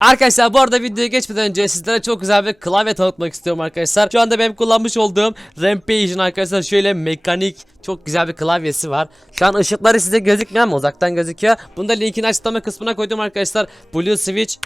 Arkadaşlar bu arada videoya geçmeden önce sizlere çok güzel bir klavye tanıtmak istiyorum arkadaşlar. Şu anda benim kullanmış olduğum Rampage'in arkadaşlar şöyle mekanik çok güzel bir klavyesi var. Şu an ışıkları size gözükmüyor ama uzaktan gözüküyor. Bunu da linkini açıklama kısmına koydum arkadaşlar. Blue Switch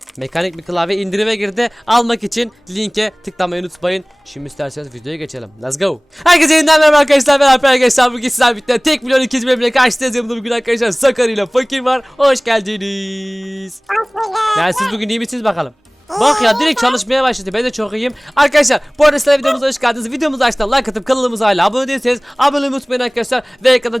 mekanik bir klavye indirime girdi. Almak için linke tıklamayı unutmayın. Şimdi isterseniz videoya geçelim. Let's go. Herkese yeniden merhaba arkadaşlar. Ben Alper arkadaşlar. Bugün sizlerle birlikte tek milyon ikinci bölümle karşınızdayız. Yanımda bugün arkadaşlar Sakar ile Fakir var. Hoş geldiniz. Hoş bulduk. Yani siz bugün iyi misiniz bakalım. Bak ya direkt çalışmaya başladı. Ben de çok iyiyim. Arkadaşlar bu arada sizler videomuza hoş geldiniz. Videomuzu açtan like atıp kanalımıza hala abone değilseniz abone olmayı unutmayın arkadaşlar. Ve ekranda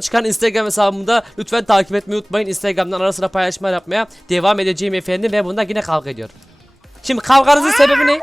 çıkan Instagram hesabımda lütfen takip etmeyi unutmayın. Instagram'dan ara sıra paylaşma yapmaya devam edeceğim efendim. Ve bunda yine kavga ediyorum. Şimdi kavganızın sebebi ne?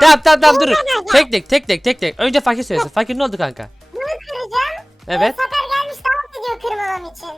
Tamam tamam tamam durun. Tek tek tek tek tek tek. Önce fakir söylesin. Fakir ne oldu kanka? Bunu kıracağım. Evet. Sakar gelmiş dans ediyor kırmamam için.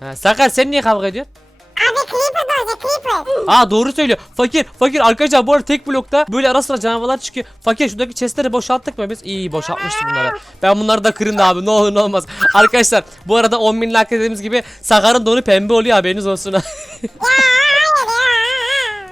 Ha, Sakar sen niye kavga ediyorsun? Abi Creeper da olacak Creeper. Aa doğru söylüyor. Fakir, fakir arkadaşlar bu arada tek blokta böyle ara sıra canavarlar çıkıyor. Fakir şuradaki chestleri boşalttık mı biz? İyi boşaltmıştık bunları. Ben bunları da kırın da abi ne olur ne olmaz. Arkadaşlar bu arada 10 bin like dediğimiz gibi Sakar'ın donu pembe oluyor haberiniz olsun.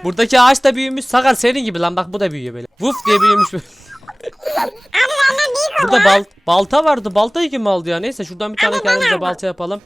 Buradaki ağaç da büyümüş. Sakar senin gibi lan bak bu da büyüyor böyle. Vuf diye büyümüş. Burada bal balta vardı. Baltayı kim aldı ya? Neyse şuradan bir tane kendimize balta yapalım.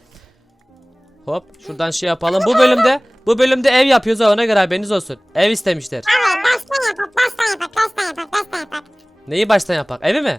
Hop şuradan şey yapalım. Bu bölümde bu bölümde ev yapıyoruz ha ona göre haberiniz olsun. Ev istemişler. Evet baştan yapak baştan yapak baştan yapak baştan yapak. Neyi baştan yapak? Evi mi?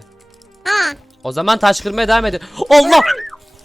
He. O zaman taş kırmaya devam edin. Allah!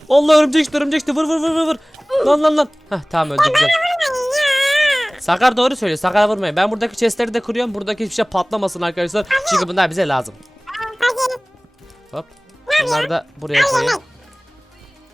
Allah örümcek işte örümcek işte vur vur vur vur vur. Lan lan lan. Heh tamam öldü güzel. Sakar doğru söylüyor. Sakar vurmayın. Ben buradaki chestleri de kırıyorum. Buradaki hiçbir şey patlamasın arkadaşlar. Çünkü bunlar bize lazım. Hop. Bunları da buraya koyayım.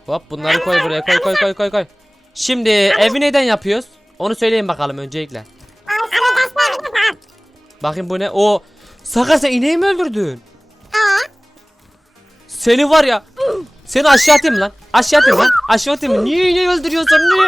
Hop bunları koy buraya koy koy koy koy koy. Şimdi evi neden yapıyoruz? Onu söyleyin bakalım öncelikle. Bakayım bu ne? O Sakar sen ineği mi öldürdün? Seni var ya. Seni aşağı atayım lan. Aşağı atayım lan. Aşağı atayım. Niye ineği öldürüyorsun? Niye?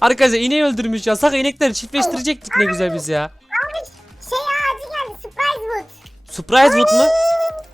Arkadaşlar ineği öldürmüş ya. Sakar inekleri çiftleştirecektik ne güzel biz ya. Abi şey ağacı geldi surprise wood. Surprise wood mu?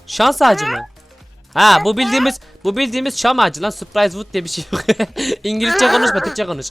Şans ağacı mı? Ha bu bildiğimiz bu bildiğimiz şam ağacı lan surprise wood diye bir şey yok. İngilizce konuşma Türkçe konuş.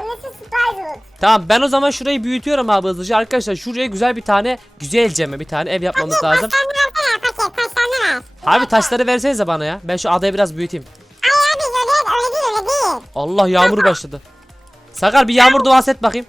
Onun için surprise wood. Tamam ben o zaman şurayı büyütüyorum abi hızlıca. Arkadaşlar şuraya güzel bir tane güzelce bir tane ev yapmamız lazım. Taşlarını versene paket taşlarını ver. Abi taşları versenize bana ya. Ben şu adayı biraz büyüteyim. Ay abi öyle, öyle değil öyle değil. Allah yağmur başladı. Sakar bir yağmur duası et bakayım.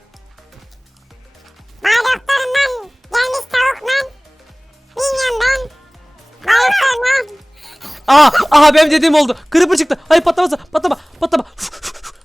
Aha aha benim dediğim oldu. Creeper çıktı. Hayır patlamasın. Patlama patlama.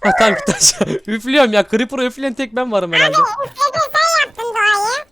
ha tamam gitti aşağı. Üflüyorum ya. Creeper'ı üfleyen tek ben varım herhalde. Üstelik sen yaptın doğayı.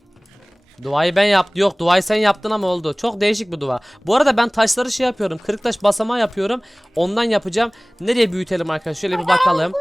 Duayı ben yaptım. Yok duayı sen yaptın ama oldu. Çok değişik bir dua. Bu arada ben taşları şey yapıyorum. Kırık taş basamağı yapıyorum. Ondan yapacağım. Nereye büyütelim arkadaşlar? Şöyle bir bakalım.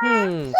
Hmm. Abi.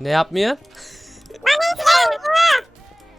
Ne yapmıyor?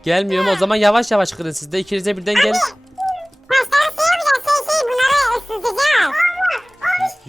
Gelmiyor. Mu? O zaman yavaş yavaş kırın siz de ikinize birden gel.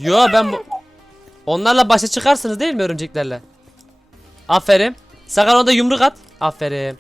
Yo ben bu... Onlarla başa çıkarsınız değil mi örümceklerle? Aferin. Sakar onda yumruk at. Aferin.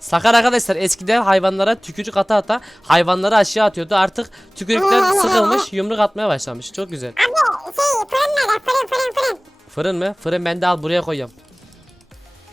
Sakar arkadaşlar eskiden hayvanlara tükürük ata ata hayvanları aşağı atıyordu. Artık tükürükler sıkılmış yumruk atmaya başlamış. Çok güzel. Abi şey fırın nerede fırın fırın fırın. Fırın mı? Fırın bende al buraya koyuyorum.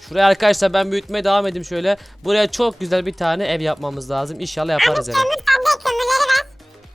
Şuraya arkadaşlar ben büyütmeye devam edeyim şöyle. Buraya çok güzel bir tane ev yapmamız lazım. İnşallah yaparız evi. Kömür sende kömürleri ver.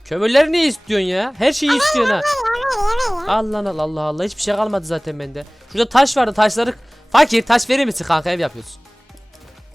Kömürleri ne istiyorsun ya? Her şeyi istiyorsun ha. Ver ver. Allah Allah hiçbir şey kalmadı zaten bende. Şurada taş vardı taşları Fakir taş verir misin kanka ev yapıyoruz.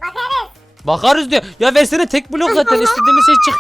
Bakarız. Bakarız diyor. Ya versene tek blok zaten istediğimiz şey çık.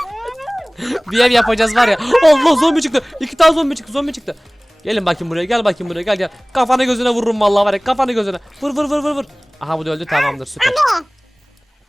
bir ev yapacağız var ya. Allah zombi çıktı. İki tane zombi çıktı zombi çıktı. Gelin bakayım buraya gel bakayım buraya gel gel. Kafana gözüne vururum vallahi var ya kafana gözüne. Vur vur vur vur vur. Aha bu da öldü tamamdır süper.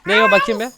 Ne o bakayım be.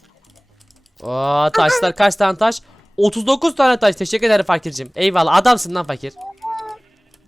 Oo taşlar kaç tane taş? 39 tane taş. Teşekkür ederim fakircim. Eyvallah adamsın lan fakir.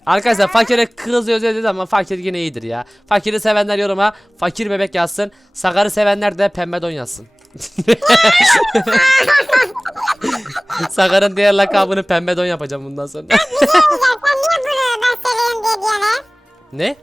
Arkadaşlar fakire kız özledi ama fakir yine iyidir ya. Fakiri sevenler yoruma fakir bebek yazsın. Sakarı sevenler de pembe don yazsın. Sakar'ın diğer lakabını pembe don yapacağım bundan sonra. Güzel sen niye bunu ben severim diye diyorlar? ne?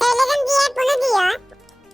Söyledim diye bunu diyor.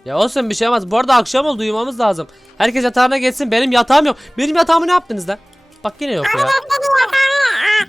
Ya olsun bir şey olmaz. Bu arada akşam oldu uyumamız lazım. Herkes yatağına geçsin. Benim yatağım yok. Benim yatağımı ne yaptınız lan? Bak yine yok ya. Ben senin yatağını... Aa,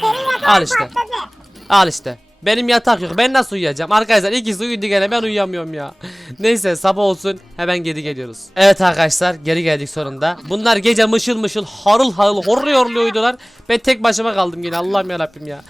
Senin yatağın Al işte. patladı. Al işte. Benim yatak yok. Ben nasıl uyuyacağım? Arkadaşlar ikisi uyudu gene ben uyuyamıyorum ya. Neyse sabah olsun hemen geri geliyoruz. Evet arkadaşlar geri geldik sonunda. Bunlar gece mışıl mışıl harıl harıl horluyor horluyor uyudular. Ben tek başıma kaldım yine Allah'ım yarabbim ya.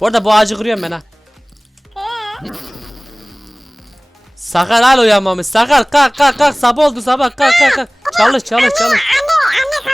Bu arada bu ağacı kırıyorum ben ha. Sakar hala uyanmamış. Sakar kalk kalk kalk sabah oldu sabah kalk kalk kalk. Çalış çalış çalış. Anne anne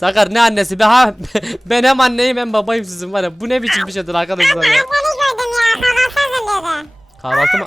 Sakar ne annesi be ha ben hem anneyim hem babayım sizin var ya bu ne biçim bir şeydir arkadaşlar ya. Anneni gördüm ya. Kahvaltı hazırlıyordu. Kahvaltı mı?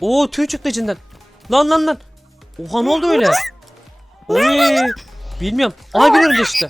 Oo tüy çıktı içinden. Lan lan lan. Oha ne oldu öyle? Oy. Bilmiyorum. Aha geliyorum işte.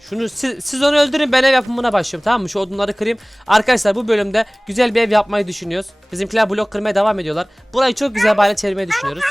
Şunu siz, siz onu öldürün ben ev yapımına başlıyorum tamam mı? Şu odunları kırayım. Arkadaşlar bu bölümde güzel bir ev yapmayı düşünüyoruz. Bizimkiler blok kırmaya devam ediyorlar. Burayı çok güzel bir hale çevirmeyi düşünüyoruz.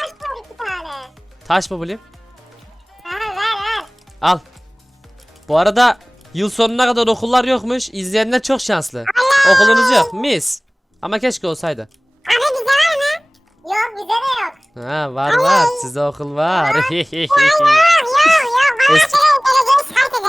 Taş mı bulayım? Al. Bu arada yıl sonuna kadar okullar yokmuş. İzleyenler çok şanslı. Okulunuz yok. Mis. Ama keşke olsaydı. Abi bize var mı? Yok bize de yok. Ha var var. Sizde okul var. Eski- şey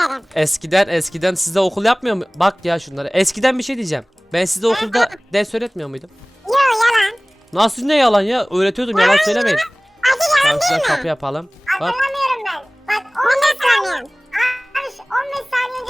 ederim. eskiden eskiden sizde okul yapmıyor mu? Bak ya şunları. Eskiden bir şey diyeceğim. Ben sizde okulda ders öğretmiyor muydum? Yok yalan. Nasıl ne yalan ya? Öğretiyordum yalan söylemeyin. Size mi? kapı yapalım. Bak Hatırlamıyorum ben. Bak 15 saniye.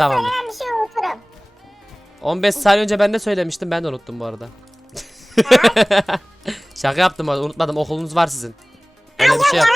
Abi şu 15 saniye önce Tamam. bir şey unuturum. 15 saniye önce ben de söylemiştim. Ben de unuttum bu arada. Şaka yaptım bu arada. Unutmadım. Okulunuz var sizin. Öyle bir şey yok.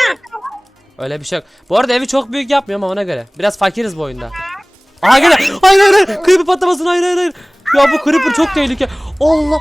Öyle bir şey yok. Bu arada evi çok büyük yapmıyorum ama ona göre. Biraz fakiriz bu oyunda. Aha gene. Hayır hayır hayır. Creeper patlamasın. Hayır hayır hayır. Ya bu creeper çok tehlike. Allah.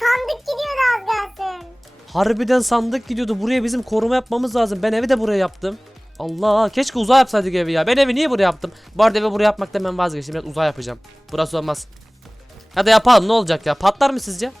Sandık gidiyordu az gelsin. Harbiden sandık gidiyordu. Buraya bizim koruma yapmamız lazım. Ben evi de buraya yaptım. Allah keşke uzay yapsaydık evi ya. Ben evi niye buraya yaptım? Bu arada evi buraya yapmaktan ben vazgeçtim. Biraz uzay yapacağım. Burası olmaz. Hadi yapalım ne olacak ya? Patlar mı sizce?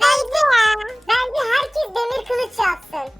Bence ya. Bence herkes demir kılıç yapsın.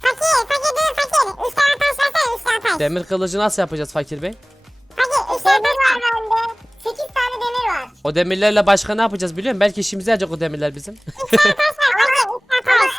Fakir, fakir dur fakir. Üç tane taş versene, üç tane taş. Demir kılıcı nasıl yapacağız fakir bey? Fakir, üç tane taş var bende. Sekiz tane demir var. O demirlerle başka ne yapacağız biliyor musun? Belki işimize yarayacak o demirler bizim. Üç tane taş var, fakir, üç tane taş.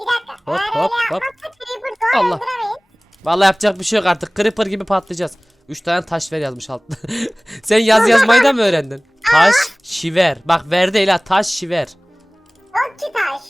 Bir dakika. Hop, Eğer hop, öyle hop. Creeper doğru Allah. Vallahi yapacak bir şey yok artık. Creeper gibi patlayacağız. 3 tane taş ver yazmış altta. Sen yaz yazmayı da mı öğrendin? Taş, şiver. Bak ver değil ha taş, şiver. Yok ki taş.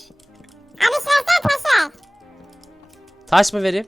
Abi versene taş ver. Taş mı vereyim?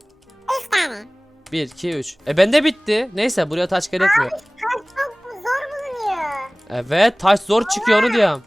Üç tane. 1, 2, 3. E bende bitti. Neyse buraya taş gerekmiyor. Taş çok zor bulunuyor. Evet taş zor çıkıyor onu diyorum.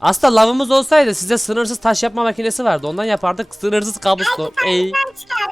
Aslında lavımız olsaydı size sınırsız taş yapma makinesi vardı. Ondan yapardık sınırsız kabuslu. Ey Sen çıkardı.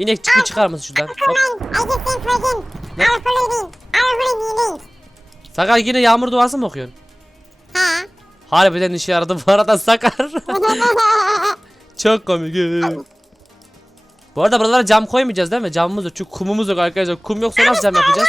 İnek çıkı çıkar mısın şuradan? Hop. Sakar yine yağmur duası mı okuyorsun? Ha. Harbiden işe yaradı bu arada Sakar. Çok komik. Bu arada buralara cam koymayacağız değil mi? Camımız yok çünkü kumumuz yok arkadaşlar. Kum yoksa nasıl cam yapacağız?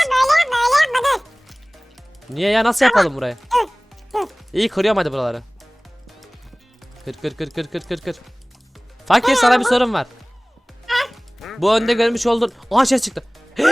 Niye ya nasıl yapalım burayı? İyi kırıyorum hadi buraları. Kır kır kır kır kır kır kır. Fakir sana bir sorum var. Bu önde görmüş olduğun... Aha şey çıktı.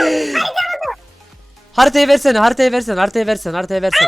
haritayı versene haritayı versene haritayı versene haritayı versene.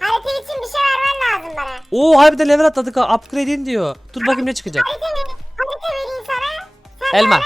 Harita için bir şey vermen lazım bana. Oo harbiden level atladık ha upgrade'in diyor. Dur bakayım ne çıkacak. Harita, ver- harita vereyim sana. Sen Elma. bana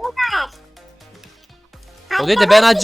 elma ver. O değil de ben ver.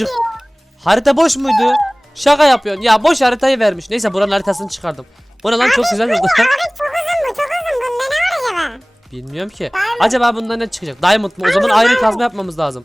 Harita boş muydu? Şaka yapıyorsun. Ya boş haritayı vermiş. Neyse buranın haritasını çıkardım. Bu ne lan çok güzel oldu. Abi çok uzun bu çok uzun. Bunda ne var acaba? Bilmiyorum ki. Acaba bundan ne çıkacak? Diamond mı? O zaman ayrı kazma yapmamız lazım.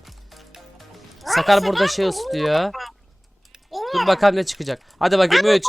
Sakar burada şey ısıtıyor. Dur bakalım ne çıkacak. Hadi bakayım 3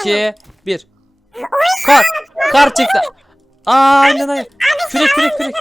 2 1 Kar. Kar çıktı. Aa, aynen aynen. Kürek kürek kürek.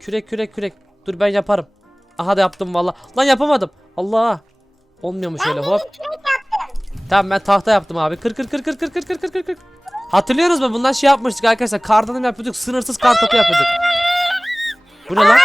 Kürek kürek kürek. Dur ben yaparım. Aha da yaptım valla. Lan yapamadım. Allah. Olmuyormuş öyle hop. Tamam ben tahta yaptım abi. Kır kır kır kır kır kır kır kır kır kır. Hatırlıyorsunuz mu? Bundan şey yapmıştık arkadaşlar. Kardanım yapıyorduk. Sınırsız kar topu yapıyorduk. Bu ne lan?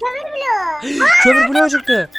Kömür bloğu. kömür bloğu çıktı.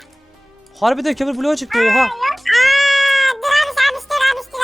Harbiden kömür bloğu çıktı oha.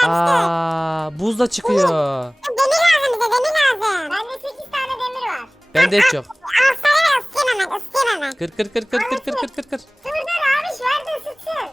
Aa abi buz da çıkıyor. Demir lazım bize demir lazım. Bende 8 tane demir var. Bende hiç yok. Al sana ısıtayım hemen ısıtayım hemen. Kır kır kır kır kır kır kır kır kır. Dur dur abiş ver de ısıtsın.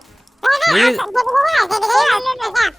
Neyi? Demirleri ver demirleri ver.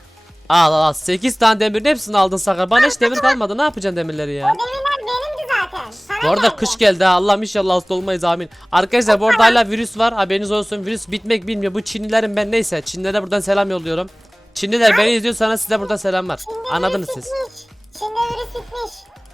Al al al. 8 tane demirin hepsini aldın Sakar. Bana hiç demir kalmadı. Ne yapacaksın demirleri ya? O demirler benimdi zaten. Sana Bu arada kış geldi ha. Allah'ım inşallah hasta olmayız amin. Arkadaşlar bu arada hala virüs var. Haberiniz olsun. Virüs bitmek bilmiyor. Bu Çinlilerin ben neyse. Çinlilere buradan selam yolluyorum. Çinliler beni izliyorsanız size buradan selamlar. Çin'de Anladınız virüs siz. bitmiş. Çin'de virüs bitmiş.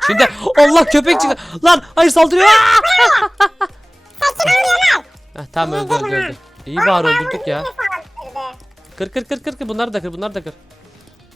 Şimdi Allah köpek çıktı. Lan hayır saldırıyor. Ölüyorlar. Heh, tamam öldü öldü öldü. İyi bari öldürdük ya. Kır kır kır kır kır bunları da kır bunları da kır.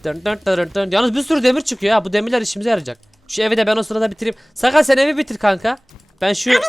Dön dön dön dön. Yalnız bir sürü demir çıkıyor ha. Bu demirler işimize yarayacak. Şu evi de ben o sırada bitireyim. Sakar sen evi bitir kanka. Ben şu yok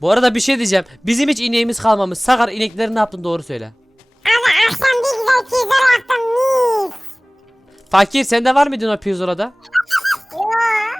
bu arada bir şey diyeceğim. Bizim hiç ineğimiz kalmamış. Sakar inekleri ne yaptın doğru söyle. Ama akşam bir güzel çizler yaptım mis. Fakir sende var mıydı o pirzolada? Yo.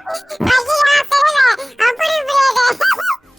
Hadi ya söyleme. Ampulü buraya de.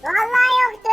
Vallahi yoktu.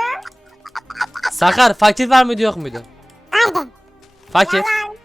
Sakar fakir var mıydı yok muydu? Vardı. Fakir. Yalan.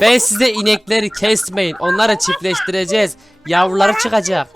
Ben size inekleri kesmeyin. Onları çiftleştireceğiz. Yavruları çıkacak.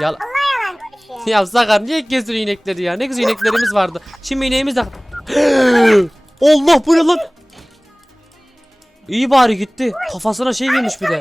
Yal-. Ya Sakar niye kesiyorsun inekleri ya? Ne güzel ineklerimiz vardı. Şimdi ineğimiz de... Allah bu ne lan? İyi bari gitti. Kafasına şey giymiş bir de.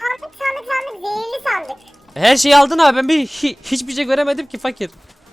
Sandık sandık sandık zehirli sandık. Her şeyi aldın abi ben bir hi- hiçbir şey göremedim ki fakir.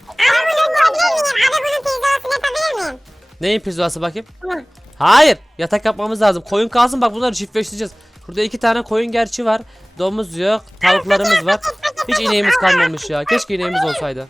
Abi bunu yapabilir miyim? Abi bunun pizzasını yapabilir miyim? Neyin pizzası bakayım? Hı. Hayır yatak yapmamız lazım. Koyun kalsın bak bunları çiftleştireceğiz. Burada iki tane koyun gerçi var. Domuz yok. Tavuklarımız var. Hiç ineğimiz kalmamış ya. Keşke ineğimiz olsaydı.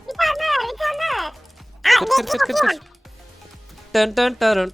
Kır kır kır kır kır. Dın dın dın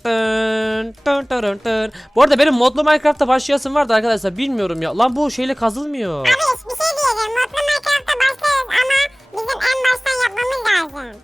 dın. Bu arada benim modlu Minecraft'ta başlayasım vardı arkadaşlar. Bilmiyorum ya. Lan bu şeyle kazılmıyor. Abi bir şey diyeceğim. Mutlu Minecraft'ta başlarız ama bizim en baştan yapmamız lazım.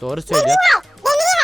Doğru söylüyor.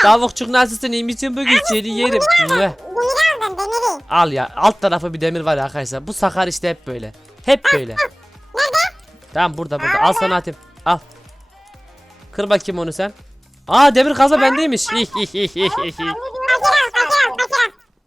Tavukçuk nasılsın? İyi misin bugün? Seni yerim. Mwah. Demiri aldım demiri. Al ya. Alt tarafı bir demir var ya arkadaşlar. Bu sakar işte hep böyle. Hep böyle. Nerede? Tamam burada burada. Al sana atayım. Al. Kır bakayım onu sen. Aa demir kazma bendeymiş. Fakir al fakir al fakir al.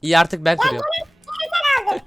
İyi artık ben kırıyorum.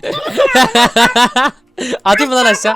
Atayım mı lan aşağı?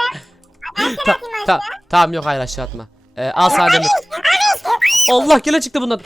Ta- ta- tamam yok hayır aşağı atma. Ee, al sana demir. Allah gene çıktı bunlar.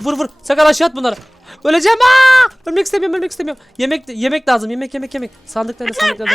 Vur vur. Sakal aşağı at bunları. Öleceğim aa! Ölmek istemiyorum ölmek istemiyorum. Yemek yemek lazım yemek yemek yemek. Sandıklarda sandıklarda.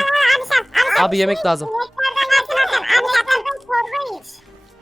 Abi yemek lazım. çorba iç.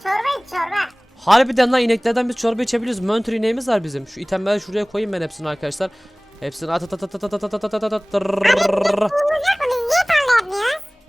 Çorba iç çorba. Harbiden lan ineklerden biz çorba içebiliyoruz. Möntür ineğimiz var bizim. Şu itemleri şuraya koyayım ben hepsini arkadaşlar. Hepsini at at at at at at at at at at at yapmıyoruz?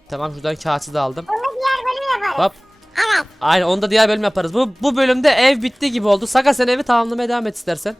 Tamam şuradan kağıtı da aldım. Onu diğer bölüm yaparız. Hop. Evet. Aynen onu da diğer bölüm yaparız. Bu bu bölümde ev bitti gibi oldu. Saka sen evi tamamlamaya devam et istersen.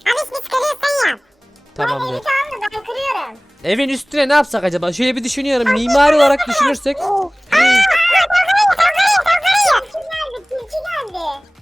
Abi biz kırıyoruz sen yap. Tamam Evi diyor. tamamla ben kırıyorum. Evin üstüne ne yapsak acaba? Şöyle bir düşünüyorum. Mimari olarak düşünürsek.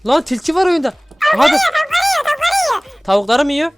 Lan tilki var oyunda. Hadi. Tavukları yiyor. Mı yiyor?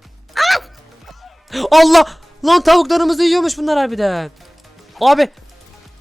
Allah! Lan tavuklarımızı yiyormuş bunlar harbiden. Abi.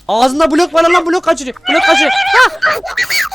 Ağzında blok var lan blok kaçırıyor. Blok kaçırıyor. Ha!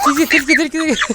Tilki tilki tilki. tilki.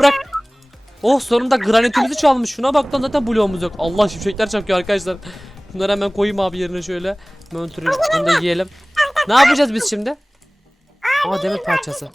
Bırak. Oh sonunda granitimizi çalmış. Şuna bak lan zaten bloğumuz yok. Allah şimşekler çakıyor arkadaşlar. Bunları hemen koyayım abi yerine şöyle. Möntürü. Bunu da yiyelim. Ne yapacağız biz şimdi? Aa demir parçası.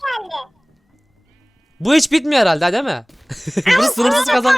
Bu hiç bitmiyor herhalde değil mi? Bunu sınırsız kazan.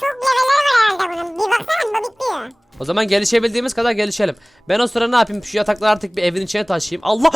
Çok leveleri var herhalde bunun. Bir baksana bu bitmiyor. O zaman gelişebildiğimiz kadar gelişelim. Ben o sıra ne yapayım? Şu yatakları artık bir evin içine taşıyayım. Allah!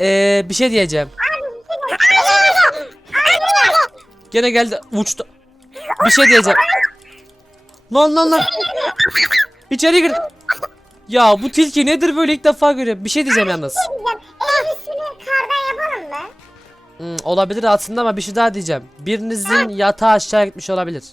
Eee bir şey diyeceğim. Gene geldi uçtu. Bir şey diyeceğim. Lan lan lan. İçeri gir. Ya bu tilki nedir böyle ilk defa görüyorum. Bir şey diyeceğim yalnız. Mı? Hmm, olabilir aslında ama bir şey daha diyeceğim. Birinizin yatağı aşağı gitmiş olabilir.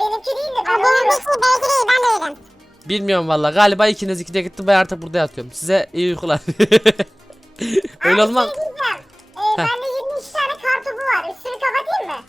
Benimki değil de ben Benimki belki değil ben de uyudum. Bilmiyorum valla. Galiba ikiniz ikide gitti ben artık burada yatıyorum. Size iyi uykular. Öyle olmaz. Diyeceğim. Ee, bende 22 tane kar topu var. Üstünü kapatayım mı?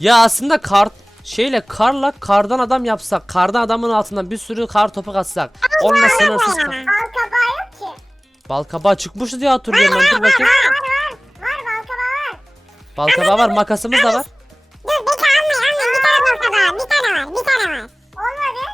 Ya aslında kar şeyle karla kardan adam yapsak, kardan adamın altından bir sürü kar topu atsak. Onunla sınırsız kar. Al kabağı yok ki. Bal kabağı çıkmıştı diye hatırlıyorum ben. Dur bakayım. Var var. Var bal kabağı var. Bal kabağı var, makasımız da var. Bir tane var. Olmadı.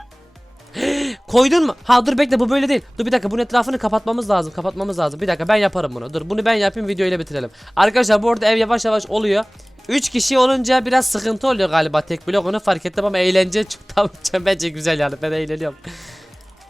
Koydun mu? Ha dur bekle bu böyle değil. Dur bir dakika bunun etrafını kapatmamız lazım. Kapatmamız lazım. Bir dakika ben yaparım bunu. Dur bunu ben yapayım videoyu ile bitirelim. Arkadaşlar bu arada ev yavaş yavaş oluyor. 3 kişi olunca biraz sıkıntı oluyor galiba tek blok onu fark ettim ama eğlence çok tam bence güzel yani ben eğleniyorum.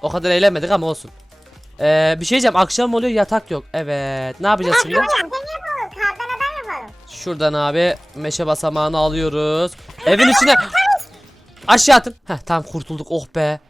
o kadar eğlenmedik ama olsun. Ee, bir şey diyeceğim akşam oluyor yatak yok. Evet ne yapacağız şimdi? Şuradan abi meşe basamağını alıyoruz. Evin içine aşağı atın. Heh tamam kurtulduk oh be.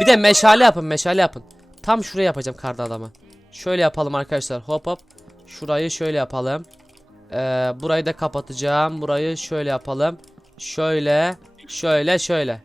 Bir de meşale yapın meşale yapın. Tam şuraya yapacağım karda adamı. Şöyle yapalım arkadaşlar hop hop. Şurayı şöyle yapalım. Ee, burayı da kapatacağım. Burayı şöyle yapalım. Şöyle şöyle şöyle.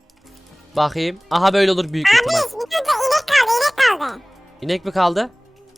Bakayım. Aha böyle olur büyük ihtimal. Abi bir dur inek kaldı inek kaldı. İnek mi kaldı?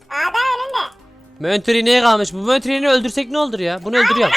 Ağda önünde. Möntür ineği kalmış. Bu möntür ineği öldürsek ne olur ya? Bunu öldürüyorum.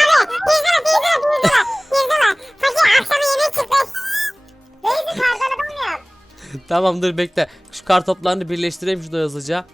Tamam dur bekle. Şu kar toplarını birleştireyim şurada hızlıca.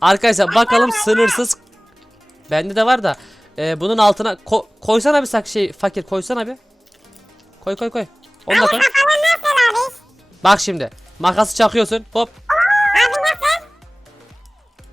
Arkadaşlar bakalım sınırsız. Bende de var da. e, bunun altına ko- koysana bir sak şey fakir koysana bir. Koy koy koy. Onu da koy. Bak şimdi. Makası çakıyorsun. Hop.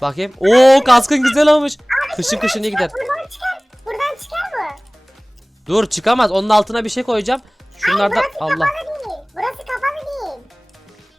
Bakayım. Oo kaskın güzel olmuş. Kışın kışın iyi gider. Buradan çıkar. Buradan çıkar bu. Dur çıkamaz. Onun altına bir şey koyacağım. Şunlardan Allah.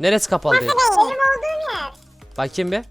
Neresi kapalı değil? Benim olduğum yer. Bakayım bir.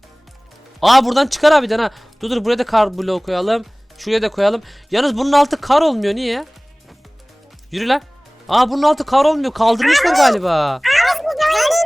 Aa buradan çıkar abiden ha. Dur dur buraya da kar bloğu koyalım. Şuraya da koyalım. Yalnız bunun altı kar olmuyor niye? Yürü lan. Aa bunun altı kar olmuyor. Kaldırmışlar galiba. Abi biz böyle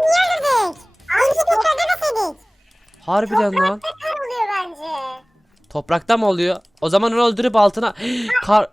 niye girdik? Önce tekrar demeseydik. Harbiden lan. Ne kar oluyor bence. Toprakta mı oluyor? O zaman onu öldürüp altına kar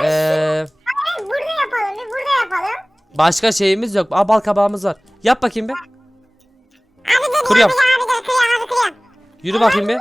Eee Hayır burada yapalım bir burada yapalım. Başka şeyimiz yok. Aa bal kabağımız var. Yap bakayım bir. Abi dur Kırıyorum. abi dur abi dur kırıyorum abi kırıyorum. Yürü bakayım bir.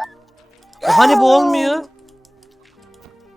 E, hani bu olmuyor?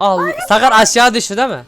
Al. Sakar aşağı düştü değil mi?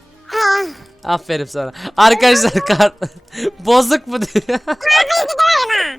Aferin sana. Arkadaşlar kar bozuk mu diyor. Abi gidelim ha.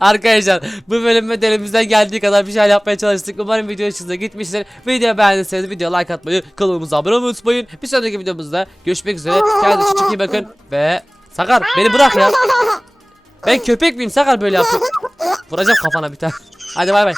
Arkadaşlar bu bölümde elimizden geldiği kadar bir şeyler yapmaya çalıştık. Umarım video hoşunuza gitmiştir. Video beğendiyseniz video like atmayı, kanalımıza abone olmayı unutmayın. Bir sonraki videomuzda görüşmek üzere. Kendinize çok iyi bakın ve Sakar beni bırak ya. Ben köpek miyim Sakar böyle yapıyor. Vuracağım kafana bir tane. Hadi bay bay.